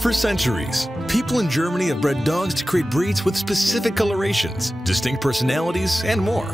For centuries, people in Germany have bred dogs to create breeds with specific colorations, distinct personalities, and more.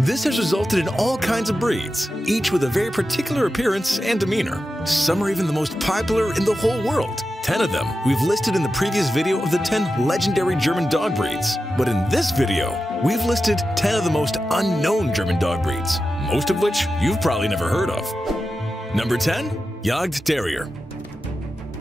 This has resulted in all kinds of breeds, each with a very particular appearance and demeanor. Some are even the most popular in the whole world. 10 of them we've listed in the previous video of the 10 legendary German dog breeds. But in this video, we've listed 10 of the most unknown German dog breeds, most of which you've probably never heard of. Number 10. Jagd Terrier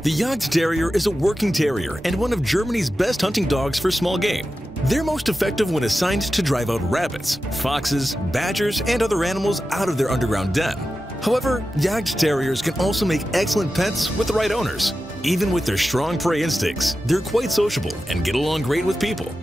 the Jagd Terrier is a working terrier and one of Germany's best hunting dogs for small game. They're most effective when assigned to drive out rabbits, foxes, badgers, and other animals out of their underground den. However, Jagd Terriers can also make excellent pets with the right owners. Even with their strong prey instincts, they're quite sociable and get along great with people.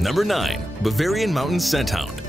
Number 9. Bavarian Mountain Scent Hound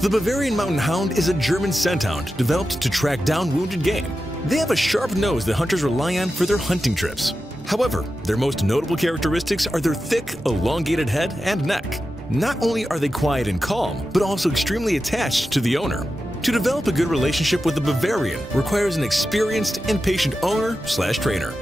The Bavarian Mountain Hound is a German scent hound developed to track down wounded game. They have a sharp nose that hunters rely on for their hunting trips. However, their most notable characteristics are their thick, elongated head and neck. Not only are they quiet and calm, but also extremely attached to the owner. To develop a good relationship with a Bavarian requires an experienced and patient owner slash trainer.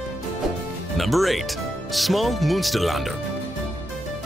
Number 8. Small Munsterlander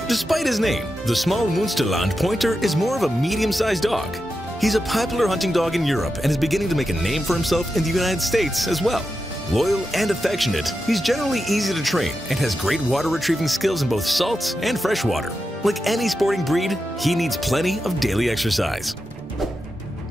Despite his name, the small Munsterland Pointer is more of a medium-sized dog. He's a popular hunting dog in Europe and is beginning to make a name for himself in the United States as well. Loyal and affectionate, he's generally easy to train and has great water retrieving skills in both salt and freshwater. Like any sporting breed, he needs plenty of daily exercise.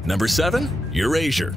Number 7. Eurasier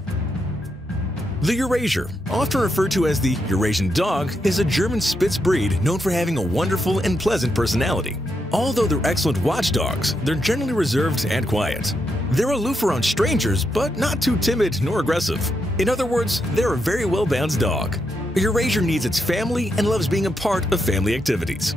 The Eurasier, often referred to as the Eurasian dog, is a German Spitz breed known for having a wonderful and pleasant personality. Although they're excellent watchdogs, they're generally reserved and quiet. They're aloof around strangers, but not too timid nor aggressive. In other words, they're a very well-balanced dog. A Eurasier needs its family and loves being a part of family activities.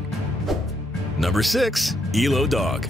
Number 6. Elo Dog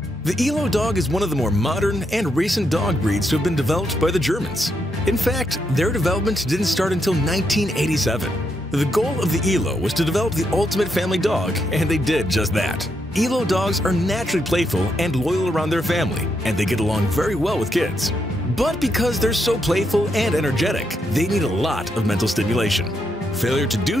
The Elo Dog is one of the more modern and recent dog breeds to have been developed by the Germans. In fact, their development didn't start until 1987. The goal of the Elo was to develop the ultimate family dog, and they did just that. Elo dogs are naturally playful and loyal around their family, and they get along very well with kids. But because they're so playful and energetic, they need a lot of mental stimulation. Failure to do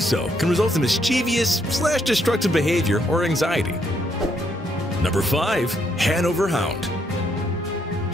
so can result in mischievous slash destructive behavior or anxiety. Number 5. Hanover Hound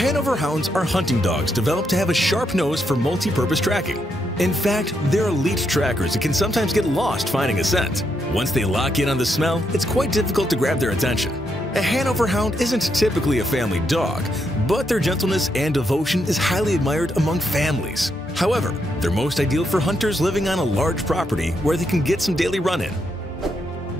Hanover Hounds are hunting dogs developed to have a sharp nose for multi-purpose tracking. In fact, they're elite trackers and can sometimes get lost finding a scent. Once they lock in on the smell, it's quite difficult to grab their attention. A Hanover Hound isn't typically a family dog, but their gentleness and devotion is highly admired among families. However, they're most ideal for hunters living on a large property where they can get some daily run-in.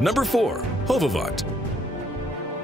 Number 4. Hovawart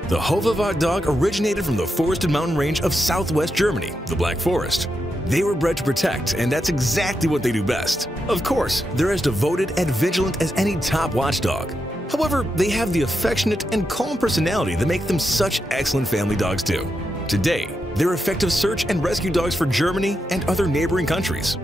The Hovawart dog originated from the forested mountain range of southwest Germany, the Black Forest. They were bred to protect, and that's exactly what they do best. Of course, they're as devoted and vigilant as any top watchdog. However, they have the affectionate and calm personality that make them such excellent family dogs too. Today, they're effective search and rescue dogs for Germany and other neighboring countries.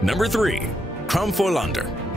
Number 3. Kromfohrländer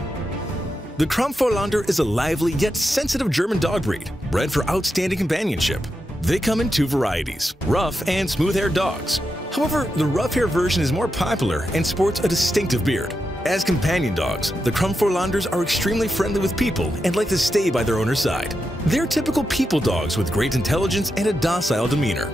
The Kromfohrländer is a lively yet sensitive German dog breed, bred for outstanding companionship. They come in two varieties, rough and smooth-haired dogs. However, the rough-haired version is more popular and sports a distinctive beard. As companion dogs, the Kromfohrländers are extremely friendly with people and like to stay by their owner's side. They're typical people dogs with great intelligence and a docile demeanor.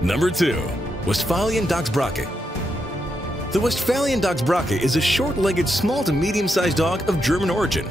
Number 2. Westphalian Dachsbracke The Westphalian Dachsbracke is a short-legged small to medium-sized dog of German origin.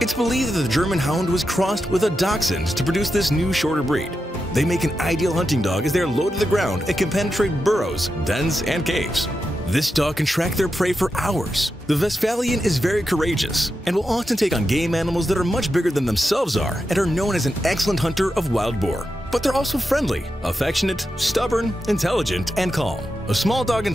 It's believed that the German Hound was crossed with a Dachshund to produce this new shorter breed. They make an ideal hunting dog as they are low to the ground and can penetrate burrows, dens, and caves. This dog can track their prey for hours. The Westphalian is very courageous and will often take on game animals that are much bigger than themselves are and are known as an excellent hunter of wild boar. But they're also friendly, affectionate, stubborn, intelligent, and calm. A small dog in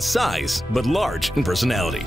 size, but large in personality.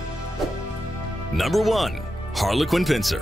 Number 1. Harlequin Pinscher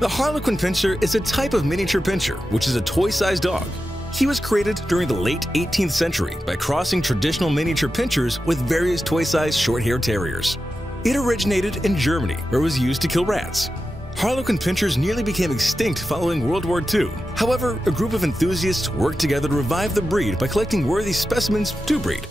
The Harlequin Pinscher is a type of miniature pinscher, which is a toy-sized dog. He was created during the late 18th century by crossing traditional miniature pinschers with various toy-sized short-haired terriers. It originated in Germany, where it was used to kill rats. Harlequin pinschers nearly became extinct following World War II. However, a group of enthusiasts worked together to revive the breed by collecting worthy specimens to breed.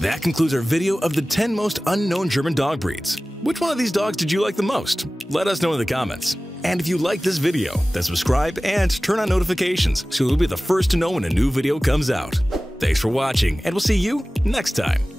That concludes our video of the 10 most unknown German dog breeds. Which one of these dogs did you like the most? Let us know in the comments. And if you like this video, then subscribe and turn on notifications so you'll be the first to know when a new video comes out. Thanks for watching, and we'll see you next time.